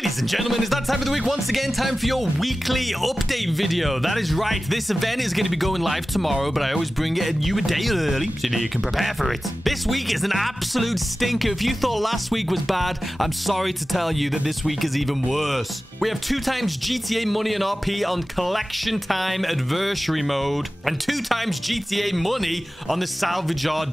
Ladies and gentlemen, it's that time of the week once again. Time for your weekly update video. That is right. This event is going to be going live tomorrow, but I always bring it you a day early so you can prepare for it. This week is an absolute stinker. If you thought last week was bad, I'm sorry to tell you that this week is even worse. We have two times GTA money and RP on collection time adversary mode and two times GTA money on the salvage yard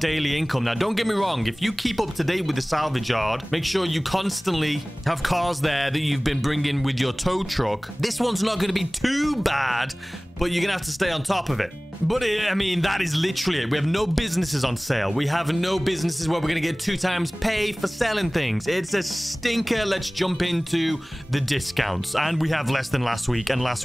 daily income. Now, don't get me wrong. If you keep up to date with the salvage yard, make sure you constantly have cars there that you've been bringing with your tow truck. This one's not going to be too bad, but you're going to have to stay on top of it. But it, I mean, that is literally it. We have no businesses on sale. We have no businesses where we're going to get two times pay for selling things. It's a stinker. Let's jump into the discounts. And we have less than last week, and last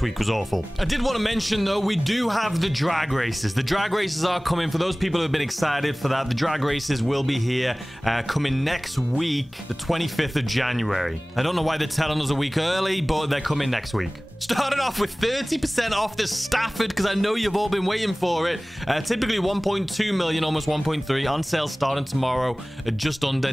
week was awful. I did want to mention, though, we do have the drag races. The drag races are coming. For those people who have been excited for that, the drag races will be here uh, coming next week, the 25th of January. I don't know why they're telling us a week early, but they're coming next week. Starting off with 30% off the Stafford because I know you've all been waiting for it. Uh, typically 1.2 million, almost 1.3 on sale starting tomorrow at just under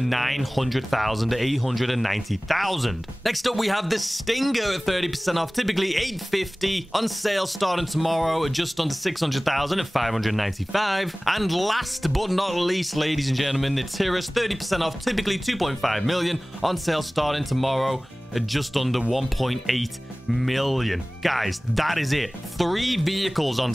900,000 to 890,000. Next up, we have the Stinger at 30% off, typically 850 on sale starting tomorrow at just under 600,000 at 595. And last but not least, ladies and gentlemen, the Tyrus 30% off, typically 2.5 million on sale starting tomorrow at just under 1.8 million. Guys, that is it. Three vehicles on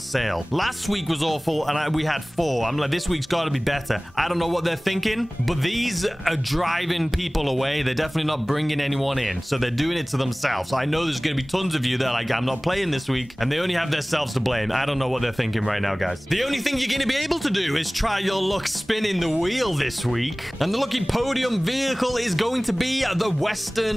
sale. Last week was awful, and I, we had four. I'm like, this week's got to be better. I don't know what they're thinking, but these are driving people away. They're definitely not bringing anyone in, so they're doing it to themselves. I know there's going to be tons of you that like, I'm not playing this week, and they only have themselves to blame. I don't know what they're thinking right now, guys. The only thing you're going to be able to do is try your luck spinning the wheel this week, and the lucky podium vehicle is going to be the Western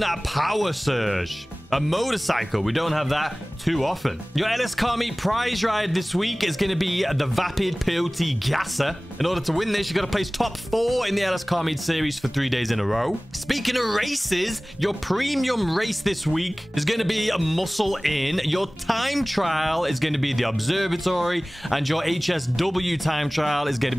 Power Surge a motorcycle. We don't have that too often. Your LS Meet prize ride this week is going to be the Vapid POT Gasser. In order to win this, you've got to place top four in the LS Meet series for three days in a row. Speaking of races, your premium race this week is going to be a Muscle In. Your time trial is going to be the Observatory. And your HSW time trial is going to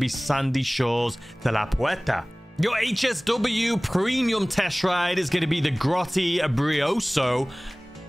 be Sandy Shores de la Puerta. Your HSW premium test ride is going to be the Grotti Brioso.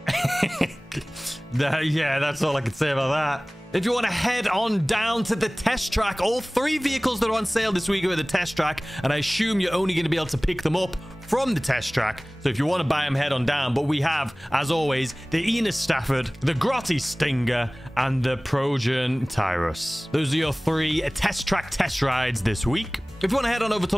yeah, that's all I can say about that. If you want to head on down to the test track, all three vehicles that are on sale this week are at the test track, and I assume you're only going to be able to pick them up from the test track. So if you want to buy them, head on down. But we have, as always, the Enus Stafford, the Grotti Stinger, and the Progen Tyrus. Those are your three test track test rides this week. If you want to head on over to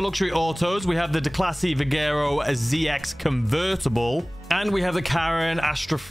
Luxury Autos, we have the Declasse Vigero ZX Convertible. And we have the Karin Asterope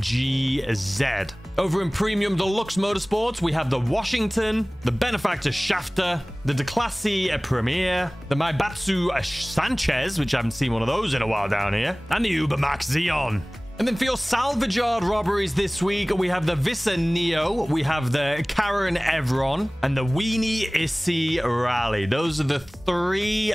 GZ. Over in Premium Deluxe Motorsports, we have the Washington, the Benefactor Schafter, the Declasse Premier, the Maibatsu Sanchez, which I haven't seen one of those in a while down here, and the Ubermacht Zion. And then for your salvage yard robberies this week, we have the Vysser Neo, we have the Karin Everon, and the Weeny Issi Rally. Those are the three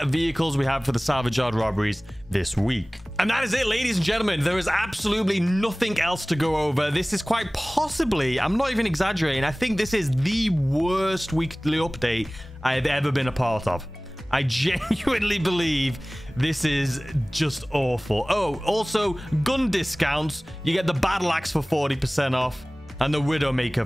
vehicles we have for the salvage yard robberies this week. And that is it, ladies and gentlemen. There is absolutely nothing else to go over. This is quite possibly, I'm not even exaggerating, I think this is the worst weekly update I've ever been a part of. I genuinely believe this is just awful. Oh, also, gun discounts. You get the Battle Axe for 40% off and the Widowmaker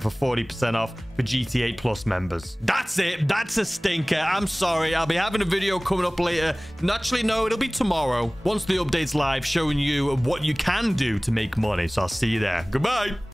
for 40% off for GTA Plus members. That's it. That's a stinker. I'm sorry. I'll be having a video coming up later. Naturally, no, it'll be tomorrow. Once the update's live, showing you what you can do to make money. So I'll see you there. Goodbye.